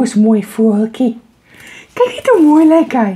ons mooi voeltjie. Kyk net hoe mooi lyk hy.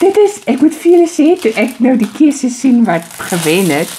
Dit is ek moet vir julle sê toe ek nou die keuse sien wat gewen het.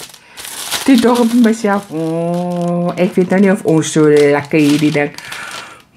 Toe dog ek myself, o, oh, ek weet nou nie of ons so lekker hierdie ding.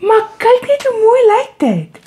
Maar kyk net hoe mooi lyk dit.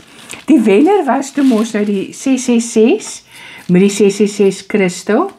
Die wenner was toe mos nou die 666 met die 666 kristal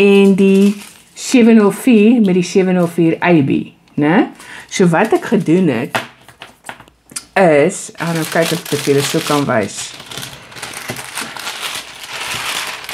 en die 704 met die 704 AB, né? So wat ek gedoen het is, gaan nou kyk of ek dit so kan wys.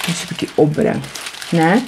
Net 'n bietjie opbring, né?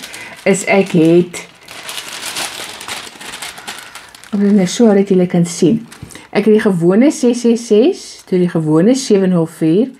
Is ek het Om dit net so dat julle kan sien. Ek het die gewone 666, toe die gewone 704,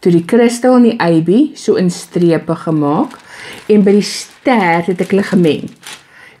toe die kristal en die AB so in strepe gemaak en by die ster het ek gemeng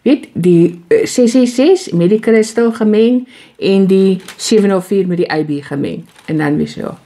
weet die 666 met die kristal gemeng en die 704 met die IB gemeng en dan weer so.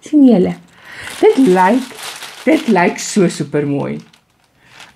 sien julle? Dit lyk dit lyk so super mooi.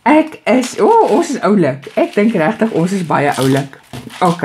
Ek is o, oh, ons is oulik. Ek dink regtig ons is baie oulik. OK.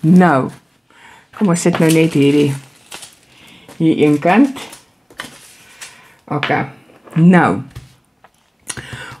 Nou. Kom ons sit nou net hierdie hier een kant. OK. Nou.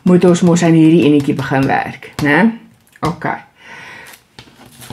Moet ons mos aan hierdie enetjie begin werk, né? OK.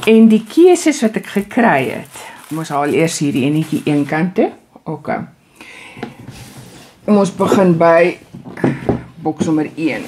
En die keuses wat ek gekry het, ons haal eers hierdie enetjie een kant toe. OK. Ons begin by boks nommer 1.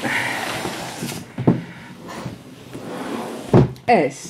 Is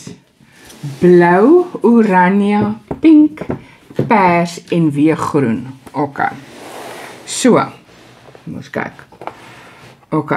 blou, oranje, pink, pers en weer groen. OK. So. Ons kyk. OK.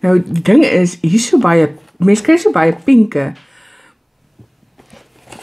Nou die ding is hier so baie mense kry so baie pinke.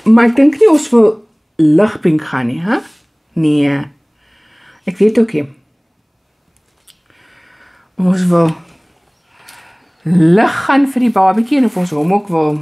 Maar ek dink nie ons wil ligpink gaan nie, hè? Nee. Ek weet ook nie. Ons wil lig gaan vir die babatjie en of ons hom ook wil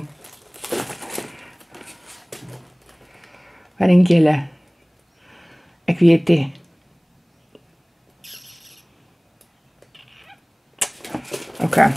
Wat dink julle? Ek weet nie. Okay.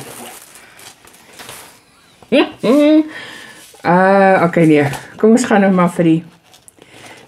uh okay nee. Kom ons gaan nou maar vir die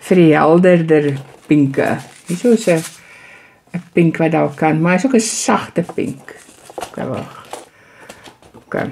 vir die helderder pinke. Hierso is 'n pink wat daar kan, maar is ook 'n sagte pink. Okay, wag. Okay.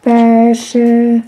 Perse.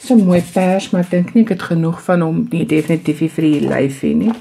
So mooi pers, maar ek dink nie ek het genoeg van hom nie definitief vir die lyfie nie.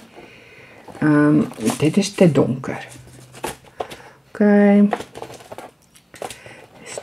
Ehm um, dit is te donker. Okay.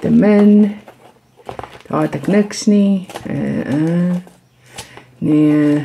Te min. Daar het ek niks nie. Uh, uh. Nee.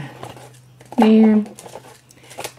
Nee.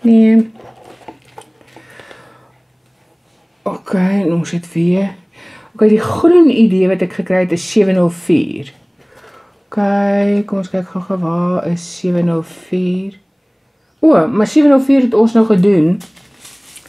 Nee. Okay, ons het weer. Okay, die groen idee wat ek gekry het is 704. Okay, kom ons kyk gou-gou waar is 704. O, maar 704 het ons nou gedoen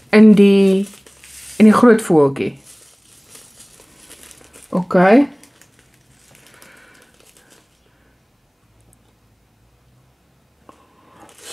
in die in die groot voeltjie. OK.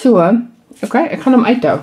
So, OK, ek gaan hom uithou.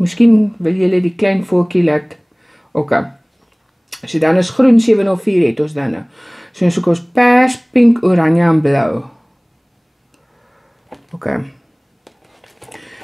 Miskien wil julle die klein voeltjie laat OK. So dan is groen 704 het ons dan nou. So ons soek ons pers, pink, oranje en blou. OK.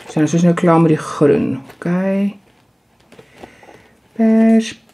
So ons is nou klaar met die groen. OK pers.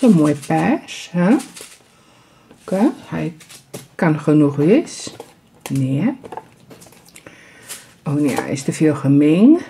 So mooi pers, hè? OK, hy kan genoeg wees. Nee. Oh nee, hy is te veel gemeng.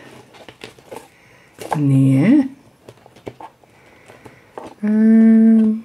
Nee. Ehm um.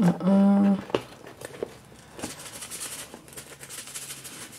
Uh -uh.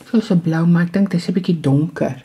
soos 'n blou, maar ek dink dit is 'n bietjie donker.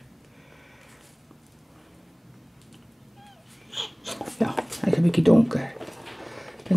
Ja, hy is 'n bietjie donker.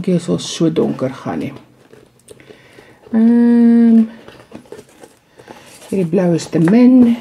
Dink jy sou so donker gaan nie. Ehm um, Hierdie blou is te min.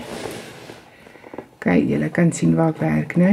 Kyk, jy kan sien waar ek werk, né?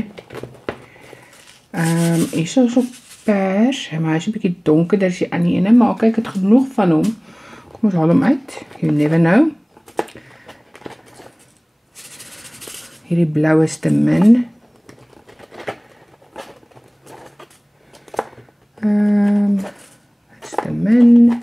Ehm, um, is so so pers, maar hy's 'n bietjie donkerder as die ander ene, maar kyk, ek het genoeg van hom. Kom ons haal hom uit. You never know. hierdie blou is te min. in.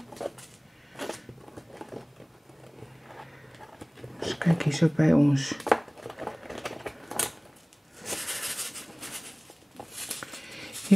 Ons kyk hierso by ons.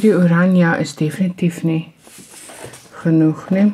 Hierdie oranje is definitief nie genoeg nie.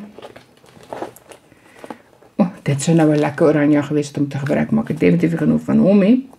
O, oh, dit sou nou 'n lekker oranje gewees om te gebruik, maar ek het definitief genoeg van hom nie.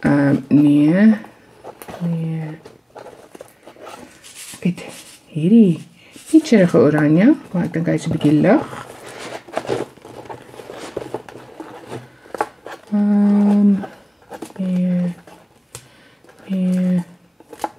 Ehm um, nee. Nee. Dit hierdie pitcherige oranje, maar ek dink hy's 'n bietjie lig. Ehm um, nee. Nee.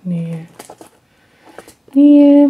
Nee. Nee.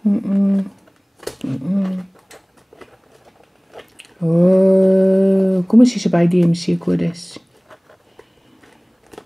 Mm -mm. Mm -mm. Kom ons sien by DMC kodes.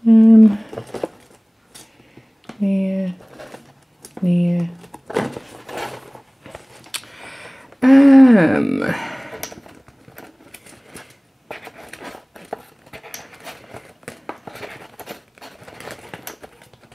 Ehm um, Nee. Nee. Ehm um,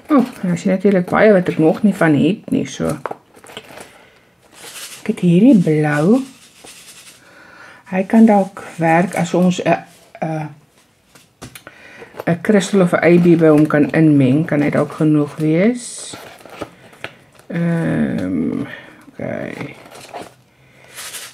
Oh, nou sien natuurlik baie wat ek nog nie van het nie, so. Ek het hierdie blou. Hy kan dalk werk as ons 'n 'n 'n kristal of 'n AB by hom kan inmeng, kan hy dalk genoeg wees. Ehm, um, okay.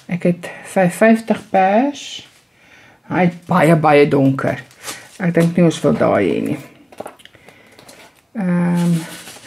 Ek het 550 pers. Hy is baie baie donker. Ek dink nie ons wil daai hê nie. Ehm um,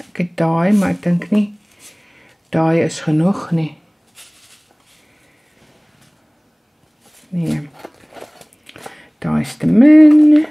ek het daai, maar ek dink nie daai is genoeg nie. Daai is te min.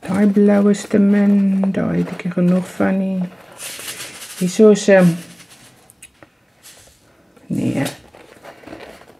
Daai blou is te min, daai het ek genoeg van nie. Hierso is 'n um, Nee.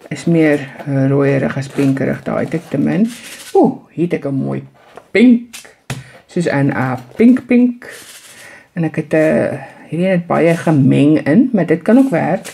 Is meer rooierig as pinkerig daai het ek te min. Ooh, hier het ek 'n mooi pink. Soos 'n uh, pink pink. En ek het 'n uh, hierdie het baie gemeng in, maar dit kan ook werk.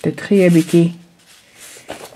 Dit gee 'n bietjie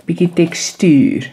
bietjie tekstuur.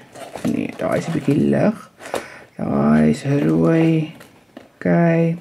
Nee, daai is 'n bietjie lig. Daai is rooi. Kyk.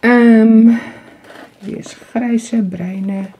Ehm um, Hier is gryse, bruine.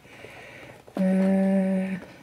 Uh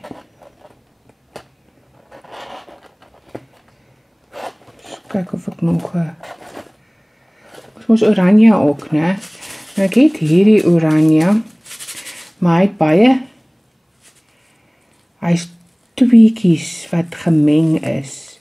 Kyk. Kyk of ek nog 'n Ons moet oranje ook, né? Nou ek het hierdie oranje. Maar hy het baie hy's tweeetjies wat gemeng is.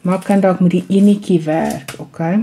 Maar kan dalk met die enetjie werk, okay?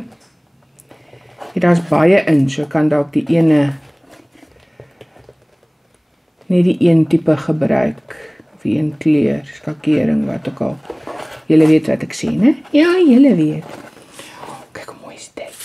Dit daar's baie in, so kan dalk die ene net die een tipe gebruik of een kleur, skakering wat ook al. Julle weet wat ek sê, né? Ja, julle weet. Kyk hoe mooi is dit.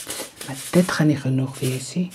Maar dit gaan nie genoeg wees nie.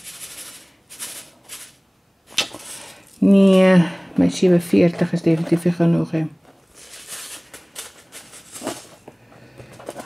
Nee, my 47 is definitief nie genoeg nie.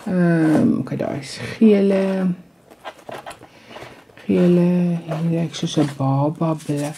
Ehm, um, kyk daar is gele. Gele, hier lyk soos 'n baba blou.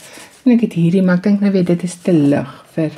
En ek het hierdie, maar ek dink nou weer dit is te lig vir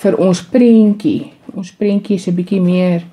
vir ons prentjie. Ons prentjie is 'n bietjie meer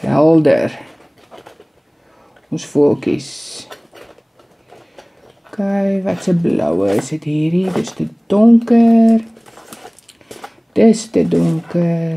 helder. Ons voeltjies. Kyk, wat se bloue is dit hierdie? Dis te donker. Dis te donker.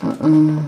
Uh -uh.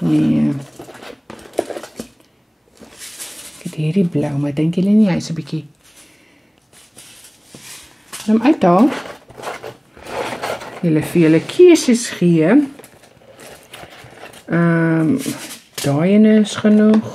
Nee. Hierdie blou, maar dink julle nie hy's 'n bietjie Hom uithaal. Julle vir julle keuses gee. Ehm um, daai ene is genoeg.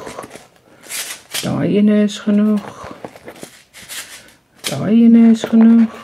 Daai ene is genoeg. Daai ene is genoeg.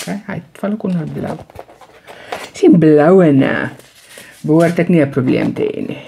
Okay, hy val ook onder blou. Sien blou en uh, behoort ek nie 'n probleem te hê nie.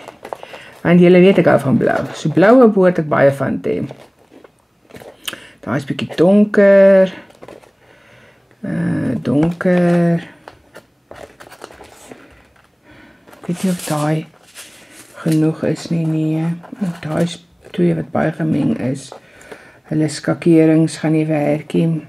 Want jy weet ek hou van blou. So bloue behoort ek baie van te hê. Daai is bietjie donker. donker. Ek weet nie of daai genoeg is nie nee. Daai is twee wat baie gemeng is. Hulle skakerings gaan nie werk nie.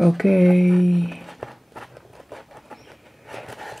OK.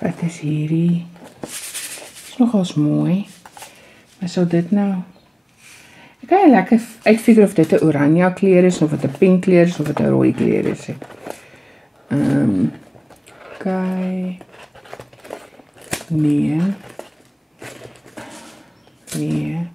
Wat is hierdie? Is nogals mooi. Maar sou dit nou Ek kan lekker uitfigure of dit 'n oranje kleur is of dit 'n pink kleur is of dit 'n rooi kleur is. Ehm um, kyk. Nee. Nee.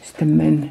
Dis te min.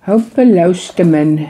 Hopeloos te min.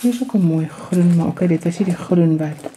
Hier is ook 'n mooi groen, maar okay, dit is nie die groen wat.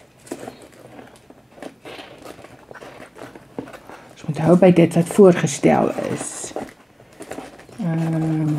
Ons moet hou by dit wat voorgestel is. Ehm um,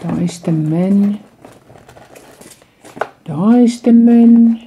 Daar is te min. Daar is te min.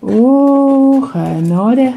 O, genade.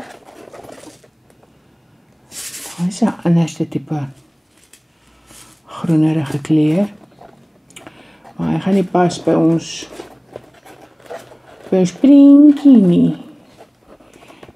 Daar is 'n anderste tipe groenerige kleur. Maar hy gaan nie pas by ons by ons prentjie nie.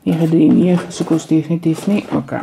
Nie gedien nie, soek ons definitief nie. Okay.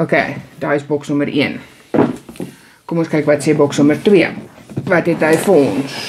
Okay, daai is boks nommer 1. Kom ons kyk wat sê boks nommer 2. Wat het hy vir ons?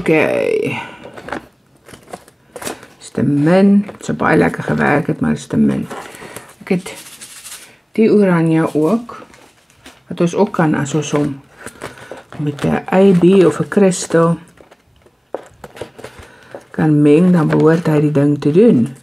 Okay. Stemmen, so baie lekker gewerk het, maar stemmen. Ek het die oranje ook wat ons ook kan as ons hom met 'n AB of 'n kristal kan meng dan behoort hy die ding te doen.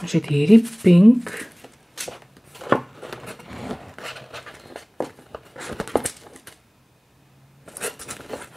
Ons het hierdie pink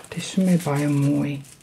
Dis my baie mooi.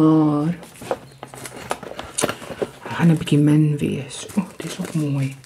Maar gaan 'n bietjie min wees. O, oh, dis ook mooi.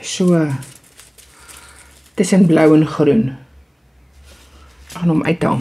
So tussen blou en groen. Gaan hom uithaal.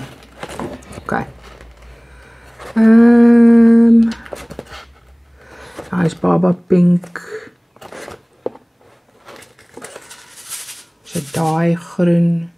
OK. Ehm um, Daar is baba pink. So daai groen.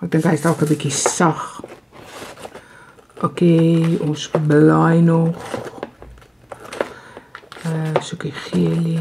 Ek dink hy is dalk 'n bietjie sag. OK, ons blaai nog. Uh soek die geelie.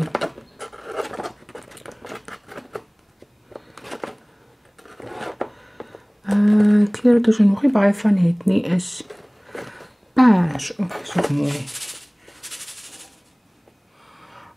Uh kleur wat ons nog nie baie van het nie is pers. Oh, so mooi.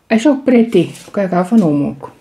Hy's ook pretty. Kyk af van hom ook.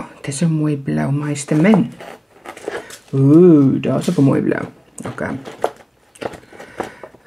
Oh, dit is 'n mooi blou, maar hy's te min. Ooh, daar's ook 'n mooi blou. OK.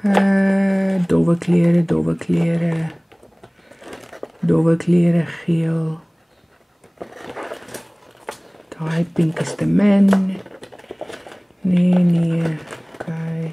Uh dowwe kleure, dowwe kleure. Dowwe kleure geel. Daai pink is te min. Nee, nee. Okay.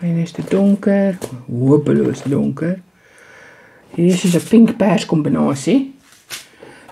Hy is te donker, hopeloos donker. Hier is 'n pink pers kombinasie.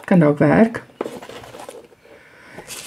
Kan dalk werk.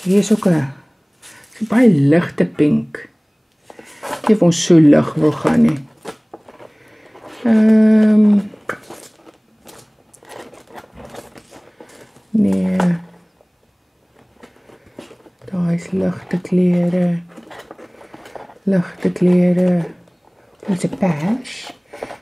Hier is ook 'n baie ligte pink. Ek ons so lig wil gaan nie. Ehm um, Nee. Daar is ligte kleure. Ligte kleure. Dit's 'n pers.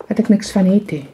Wat ek niks van het nie.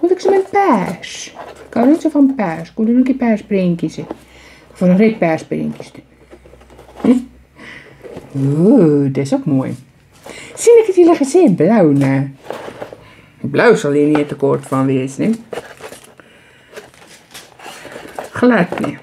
Moet ek so met pers? Kan jy so van pers? Kon jy net 'n pers prentjies hê? Van 'n red pers prentjies doen. Hm? Ooh, dis ook mooi. Sien ek het julle gesê blou, né? Blou sal jy nie tekort van wees nie. Glad nie.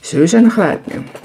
Soos en glad nie.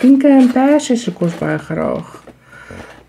pinke en perse soek ons baie graag.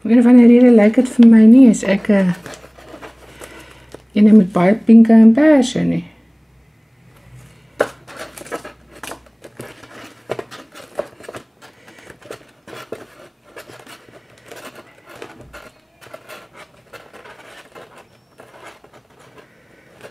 Op een van die rede lyk dit vir my nie as ek 'n een met baie pinke en perse nie.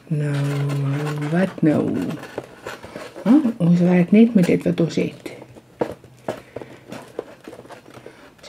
Nou, wat nou? Ah, ons werk net met dit wat ons het.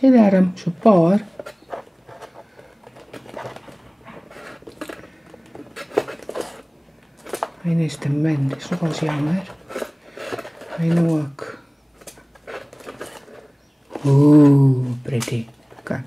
Sien daarom so 'n paar. Hy is te min, dis nogals jammer. Hy nou ook. Ooh, pretty. Okay.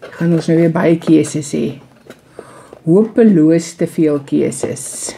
Gaan ons nou weer baie keuses hê. Hopeloos te veel keuses.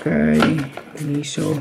Okay, hierso.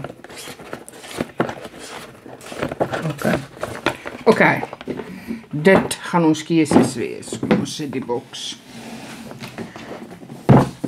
Okay. Okay. Dit gaan ons keuses wees. Kom ons sit die boks.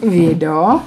Weer daar.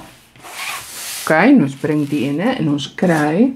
Okay, ons bring die ene en ons kry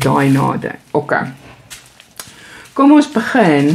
daai nade. Okay. Kom ons begin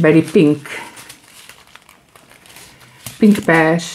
by die pink. Pink pers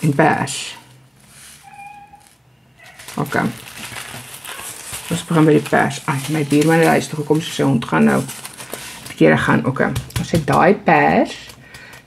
en pers. OK. Ons begin by die pers. Ai, my buurman het huis toe gekom so sy hond gaan nou verkeerde gaan. OK. Ons het daai pers.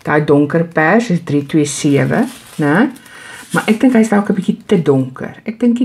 Daai donker pers is 327, né? Maar ek dink hy's dalk 'n bietjie te donker. Ek dink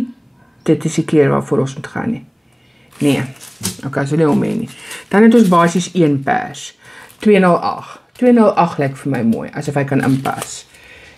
dit is die kleur waarvoor ons moet gaan nie. Nee. OK, so lê hom nie. Dan het ons basies een pers. 208. 208 lyk vir my mooi asof hy kan inpas.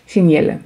sien julle?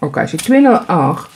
OK, so 208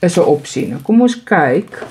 is 'n opsie. Nou kom ons kyk.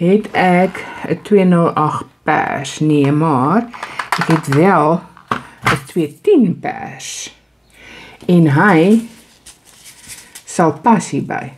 Het ek 'n 208 pers? Nee, maar ek het wel 'n 210 pers. En hy sal pas hierby.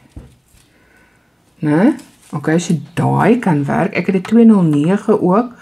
Né? Okay, so daai kan werk. Ek het 'n 209 ook,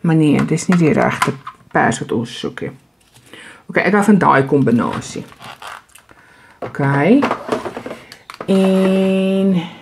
maar nee, dis nie die regte pers wat ons soek nie. Okay, ek hou van daai kombinasie. Okay. En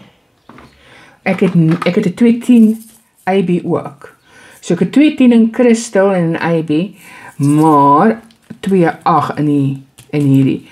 ek het ek het 'n 210 AB ook. So ek het 210 in kristal en in AB, maar 28 in die in hierdie.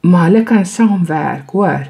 Maar hulle kan saamwerk, hoor.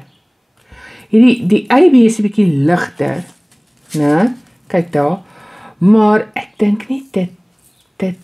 Hierdie die AB is 'n bietjie ligter, né? Kyk daar. Maar ek dink nie dit dit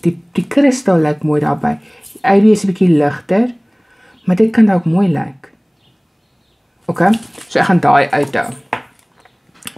die die kristal lyk mooi daarbey. Die AB is 'n bietjie ligter, maar dit kan dalk mooi lyk. OK. So ek gaan daai uithou.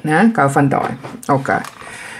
Né? Ek hou van daai. OK.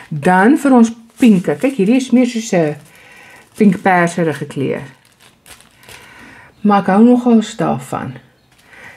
Dan vir ons pinke. Kyk, hierdie is meer soos 'n pink perserige kleur. Maar ek hou nogal daarvan.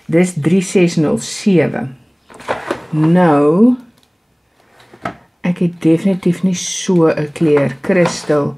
Dis 3607. Nou ek het definitief nie so 'n kleur kristal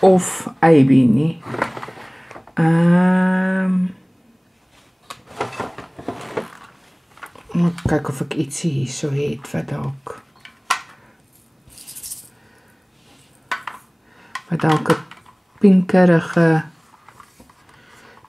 of AB nie. Ehm um, kyk of ek ietsie hierso het wat dalk wat dalk 'n pinkerige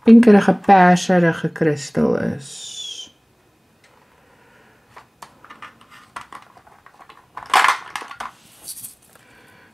pinkerige perserige kristal is.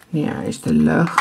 Nee, hy is te lig.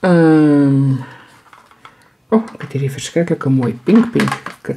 Ehm um, Oh, ek het hierdie verskriklike mooi pink pink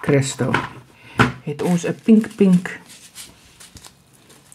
kristal. Het ons 'n pink pink.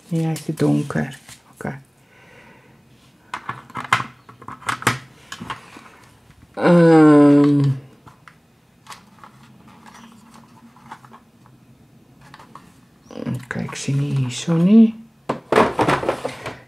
Nee, hy is te donker. OK. Ehm um, kyk sien nie hierso nie.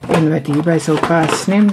En wat hierby sou pas, nee.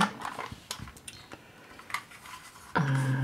Ehm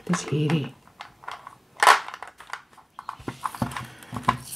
wat is hierdie?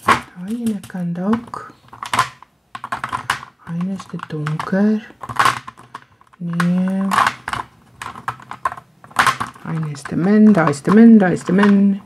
Daai ene kan dalk. Hy is te donker. Nee. Hy is te min, daai is te min, daai is te min.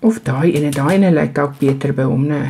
Of daai ene, daai ene lyk dalk beter by hom, né?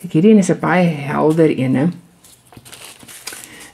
Kyk, hierdie een is 'n baie helder ene.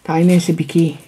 Daai ene is 'n bietjie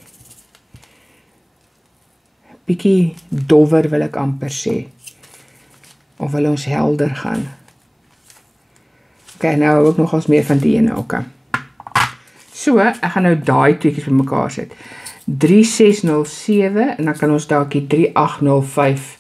bietjie dowwer wil ek amper sê. Of wil ons helder gaan? OK, nou ook nog ons meer van die ene, OK. So, ek gaan nou daai tweeetjies bymekaar sit. 3607 en dan kan ons dalk die 3805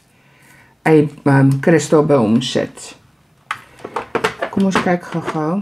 uit um kristal by hom sit. Kom ons kyk gou-gou.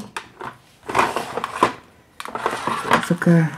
Of ek 'n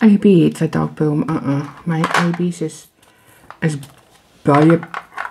AB het wat dalk by hom, uh uh, my AB's is is baie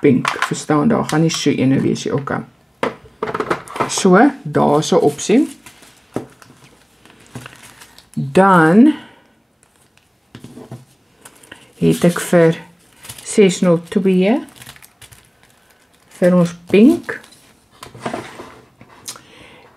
pink, verstaan, daar gaan nie so ene wees nie, okay. So, daar's 'n opsie. Dan het ek vir 602 vir ons pink.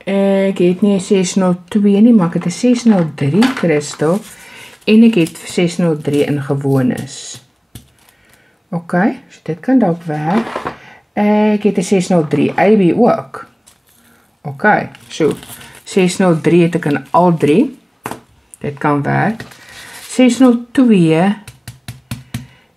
Ek het nie 'n 602 nie, maar ek het 'n 603 kristal en ek het 603 in gewones. OK, so dit kan dalk werk. Ek het 'n 603 AB ook. OK, so 603 het ek in al drie. Dit kan werk. 602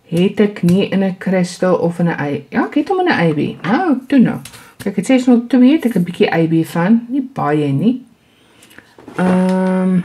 het ek nie in 'n kristal of in 'n ei. Ja, ek het hom in 'n AB. Nou, toe nou. Kyk, dit 602 het ek 'n bietjie AB van, nie baie nie. Ehm um,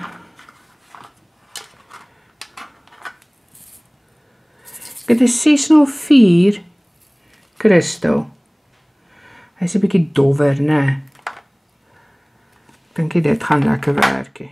Dit is 604 kristal. Hy's 'n bietjie dowwer, né? Dink jy dit gaan lekker werk hè?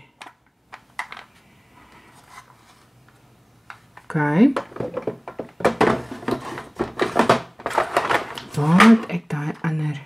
OK. Wat ek daai ander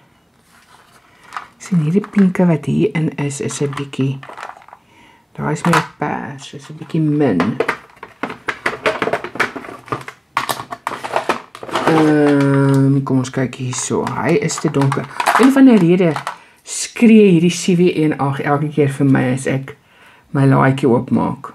sien hierdie pinke wat hier in is is 'n bietjie Daai is my pers, is 'n bietjie min. Um, kom ons kyk hierso. Hy is te donker. Een van die redes skree hierdie CW18 elke keer vir my as ek my laaitjie oopmaak.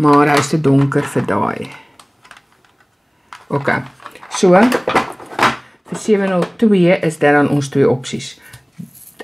Maar hy is te donker vir daai. OK. So vir 702 is dit dan ons twee opsies.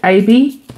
AB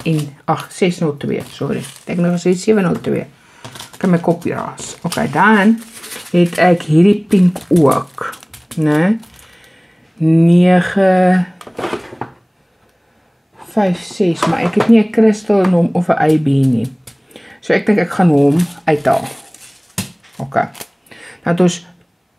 en ag 602, sorry. Ek nog gesê 702. Kan my kop raas. OK, dan het ek hierdie pink ook, né? 9 5 6, maar ek het nie 'n kristal in hom of 'n AB nie. So ek dink ek gaan hom uithaal. OK. Nou dis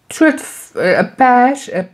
soort 'n pers, 'n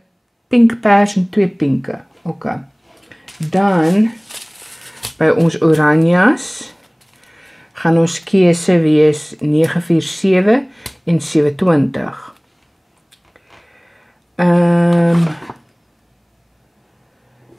pink pers en twee pinke. OK. Dan by ons oranjas gaan ons keuse wees 947 en 27. Ehm um,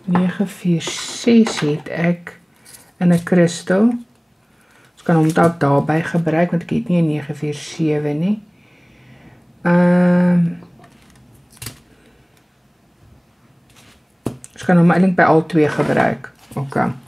946 het ek in 'n kristal. Ons kan hom dalk daarby gebruik want ek het nie 'n 947 nie. Ehm um, Ons kan hom eintlik by al twee gebruik. OK.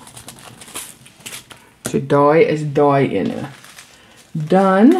So daai is daai ene. Dan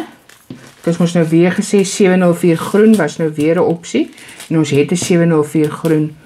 dis mos nou weer gesê 704 groen was nou weer 'n opsie en ons het 'n 704 groen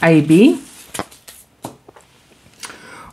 AB.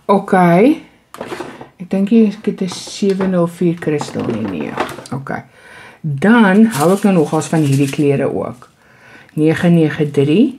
OK. Ek dink ek het 'n 704 kristal nie nee. OK. Dan hou ek nou nogals van hierdie kleure ook. 993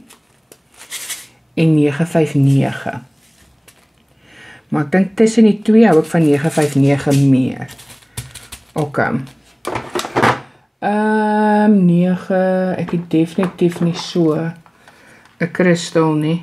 en 959. Maar ek dink tussen die twee hou ek van 959 meer. OK. Ehm um, 9, ek het definitief nie so 'n kristal nie.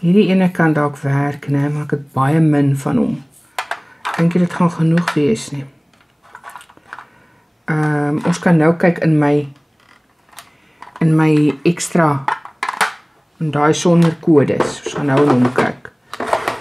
Hierdie ene kan dalk werk, né, maar ek het baie min van hom. Dink jy dit gaan genoeg wees nie? Ehm um, ons kan nou kyk in my in my ekstra en daai sonder kodes. Ons gaan nou in hom kyk.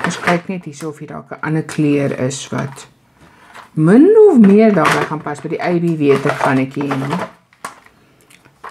Ons kyk net hierso of hier dalk 'n ander kleur is wat min of meer daarbey gaan pas by die AB van ek hier nie.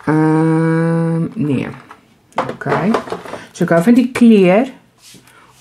Ehm um, nee. OK. So gou van die kleur.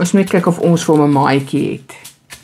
Ons moet kyk of ons vir 'n maatjie het.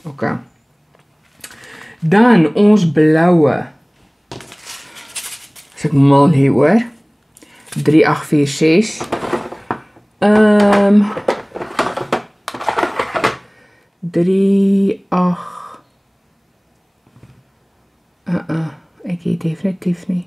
OK. Dan ons bloue. As ek mal hier hoor. 3846 Ehm um, 3 8 Uh uh, ek het definitief nie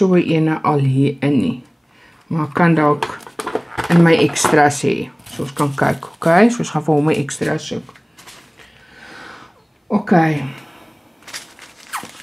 so ene al hier in nie. Maar kan dalk in my ekstra sê. So ons kan kyk, okay? So ons gaan vir hom 'n ekstra soek. Okay.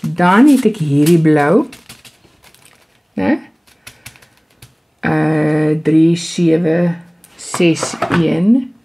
Dan het ek hierdie blou. Né? Uh 3 7 61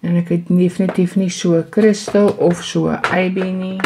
en ek het definitief nie so 'n kristal of so 'n IB nie.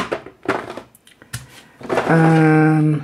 Ehm um,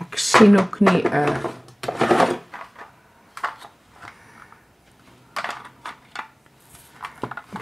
ek sien ook nie 'n uh,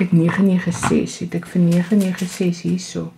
Ek het 996, het ek vir 996 hierso.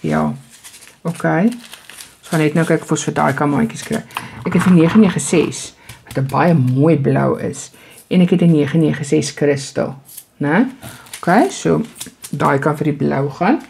Ja. OK. Ons gaan net nou kyk of ons vir daai kamaatjies kry. Ek het vir 996 wat 'n baie mooi blou is en ek het 'n 996 kristal, né? OK, so daai kan vir die blou gaan.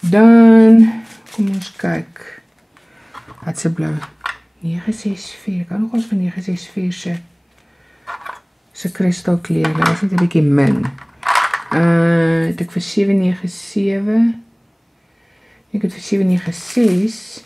Dan kom ons kyk. Wat se blou? 964. Kan ons vir 964 se se kristalkleur. Dit is net 'n bietjie min. Uh, het ek vir 797. Ek het vir 796.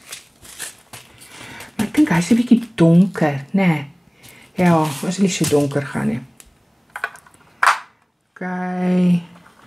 Maar ek dink hy's 'n bietjie donker, né? Nee. Ja, ons nie so donker gaan nie. OK.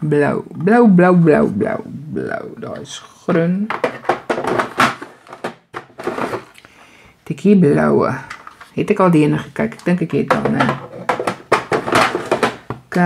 Blou, blou, blou, blou, blou, blou. Daar is groen. Tikkie bloue. Het ek al die ene gekyk? Ek dink ek het al, né? OK,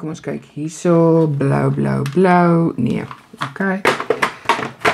kom ons kyk hierso. Blou, blou, blou. Nee. OK.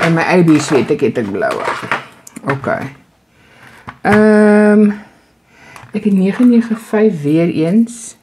En my AB's weet ek het ek bloue. OK. Ehm um, Ek het 995 weer eens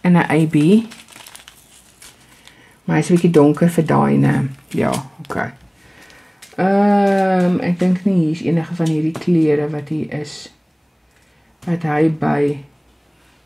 in 'n AB. Maar hy's 'n bietjie donker vir daai ne. Ja, okay. Ehm um, ek dink nie hier's enige van hierdie kleure wat hier is wat hy by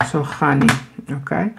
sou gaan nie. Okay.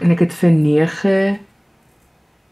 En ek het vir 9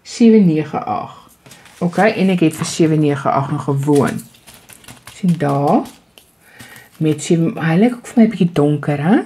798. Okay, en ek het vir 798 nog gewoon. sien daar met sy hy lyk ook vir my 'n bietjie donker, hè?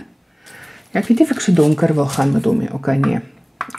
Ja, ek weet nie of ek so donker wil gaan met hom nie. Okay, nee.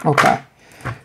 Okay.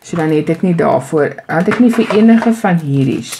So dan het ek nie daarvoor, het ek nie vir enige van hierdie's.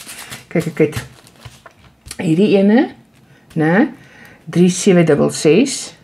Kyk, ek het hierdie ene, né? 3766.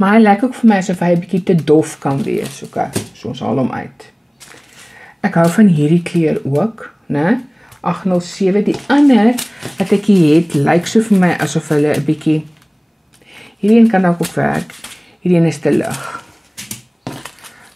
Maar hy lyk ook vir my asof hy 'n bietjie te dof kan wees. Okay, so ons haal hom uit. Ek hou van hierdie kleur ook, né? 807 die ander wat ek hier het lyk so vir my asof hulle 'n bietjie hierdie een kan dalk ook werk. Hierdie een is te lig.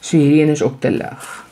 So hierdie een is op te lig.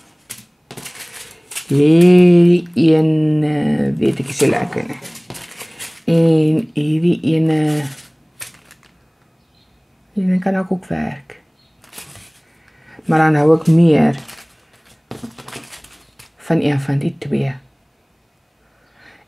Hierdie een weet ek is so lekker nie. En hierdie een hierdie een kan ook, ook werk. Maar dan hou ek meer van een van die twee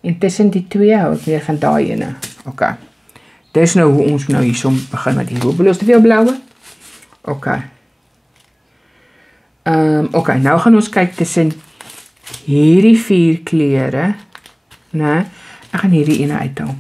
En tussen die twee hou ek weer van daai ene. OK. Dis nou hoe ons nou hiersom begin met die roebeloos te veel bloue. OK. Ehm um, OK, nou gaan ons kyk tussen hierdie vier kleure, né? Ek gaan hierdie ene uithaal.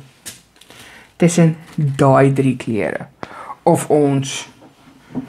Tussen daai drie kleure of ons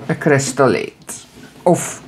'n kristal het of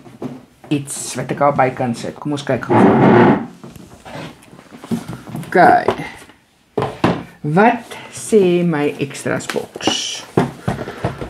iets wat ek albei kan sit. Kom ons kyk gou. OK. Wat sê my extras box?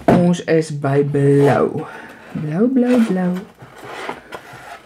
Ons is by blou. Blou, blou, blou.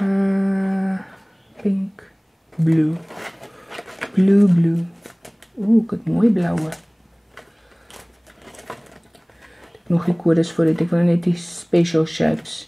Uh pink, blue. Blue, blue. Ooh, ek het mooi bloue. Nog die kodes vir dit. Ek wil net die special shapes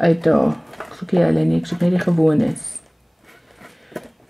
uit daar. Ek soek hulle nie, ek soek net die gewones.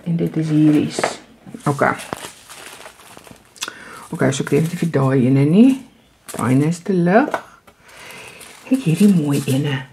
En dit is hierdies. OK. OK, so ek vir daai ene nie. Daai is te lig. Kyk hierdie mooi ene.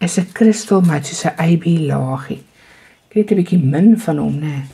Is 'n kristal met so 'n AB laagie. Kry dit 'n bietjie min van hom, né?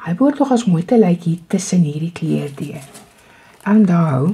Hy word tog as mooi te lyk hier tussen hierdie kleurdeur. En daar.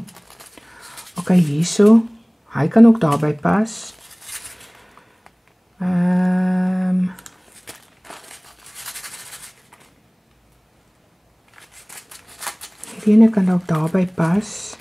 OK, hierso. Hy kan ook daarby pas. Ehm um, Die ene kan ook daarby pas.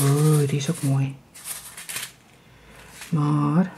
Ooh, dis ook mooi. Maar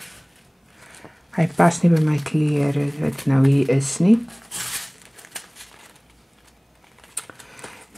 hy pas nie by my klere wat nou hier is nie.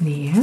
Nee.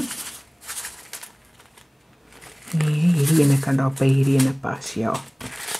Nee, hierdie ene kan dalk by hierdie ene pas, ja.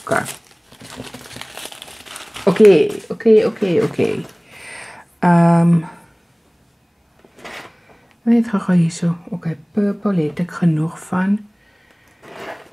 OK. OK, OK, OK, OK. Ehm um, Net gou hierso. Okay, purple het ek genoeg van.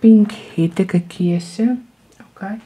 Pink het ek 'n keuse. Okay.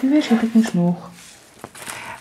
Wie weet het ek mos nog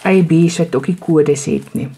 IB's wat ook die kodes het nie.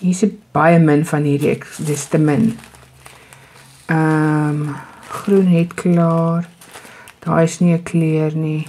Hier's baie min van hierdie ek dis te min. Um, groen het klaar. Daar is nie 'n kleur nie.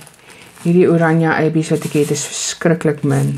Hierdie oranje IB's wat ek het is verskriklik min.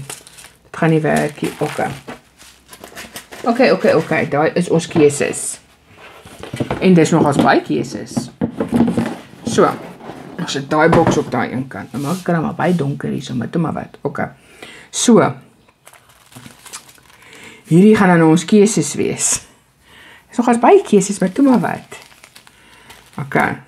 Dit gaan nie werk nie. Okay. Okay, okay, okay. Daai is ons keuses. En dis nog as baie keuses. So. Ons het daai boks op daai een kant. Nou maak ek hom maar baie donker hier, so met hom maar wat. Okay. So. Hierdie gaan dan ons keuses wees. Dis nog as baie keuses, maar toe maar wat. Okay.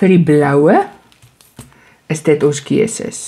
Vir die bloue is dit ons keuses.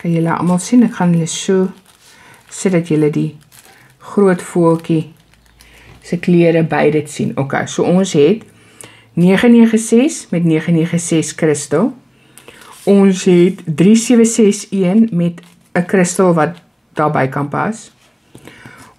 Kan julle almal sien? Ek gaan hulle so sit dat julle die groot voeltjie se kleure by dit sien. Okay, so ons het 996 met 996 kristal. Ons het 3761 met 'n kristal wat daarbey kan pas.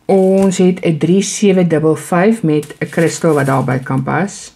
Ons het 'n 3755 met 'n kristal wat daarbey kan pas.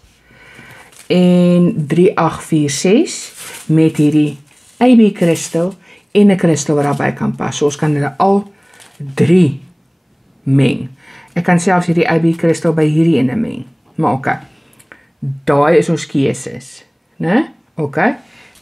En 3846 met hierdie AB kristal en 'n kristal wat daarbey kan pas. So ons kan hulle al 3 meng. Ek kan selfs hierdie AB kristal by hierdie ene meng. Maar okay. Daai is ons keuses, né? OK.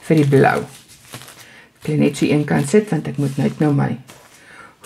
vir die blou. Ek kan net so een kant sit want ek moet net nou my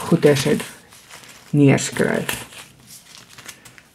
goeie sit neerskryf.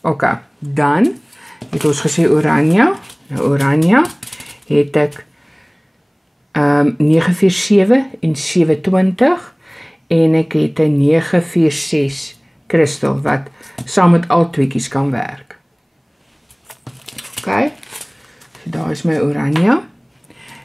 OK. Dan het ons gesê oranje. Nou oranje het ek ehm um, 947 en 720 en ek het 'n 946 kristal wat saam met al tweetjies kan werk. OK. So daar is my oranje.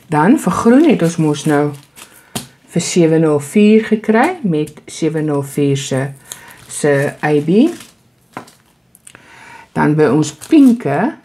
Dan vir groen het ons mos nou vir 704 gekry met 704 se se AB. Dan by ons pinke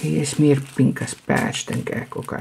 Hier is meer pink as pers dink ek. OK.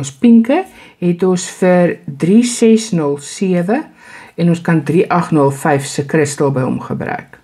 Ons pinke het ons vir 3607 en ons kan 3805 se kristal by hom gebruik.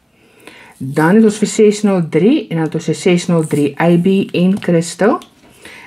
Dan het ons vir 603 en dan het ons 'n 603 AB en kristal.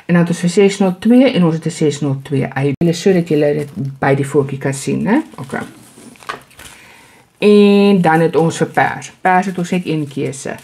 En dan het ons vir 602 en ons het 'n 602 AB. Hulle sodat jy dit by die voetjie kan sien, né? OK. En dan het ons vir pers. Pers het ons net een keuse.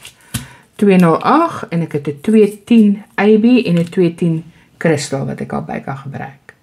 208 en ek het 'n 210 AB en 'n 210 kristal wat ek al by kan gebruik.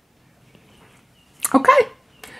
OK.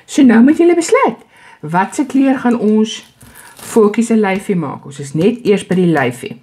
So nou moet julle besluit. Watse kleur gaan ons voetjies se lyfie maak? Ons is net eers by die lyfie.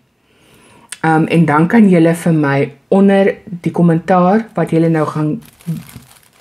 Um en dan kan julle vir my onder die kommentaar wat julle nou gaan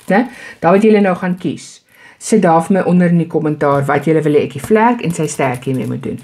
né? Daar wat julle nou gaan kies. Sit daar vir my onder in die kommentaar wat julle wil hê ek die vlek en sy sterkie mee moet doen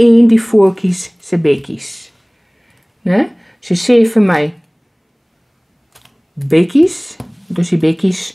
en die voetjies se bekkies. Né? So sê vir my bekkies, dus die bekkies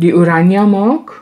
die oranje maak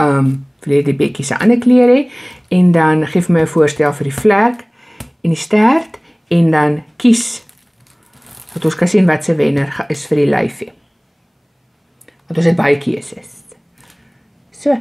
um vir die bekkie se ander kleure en dan gee vir my 'n voorstel vir die vlek en die stert en dan kies wat ons kan sien wat se wenner is vir die lyfie. Want ons het baie keuses. So.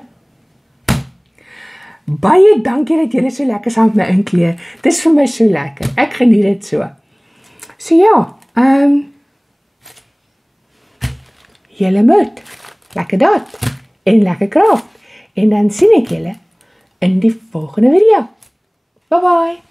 Baie dankie dat julle so lekker saam met my inkleer. Dis vir my so lekker. Ek geniet dit so. So ja, ehm um, julle moet lekker dat en lekker kraaf. En dan sien ek julle in die volgende video. Bye bye.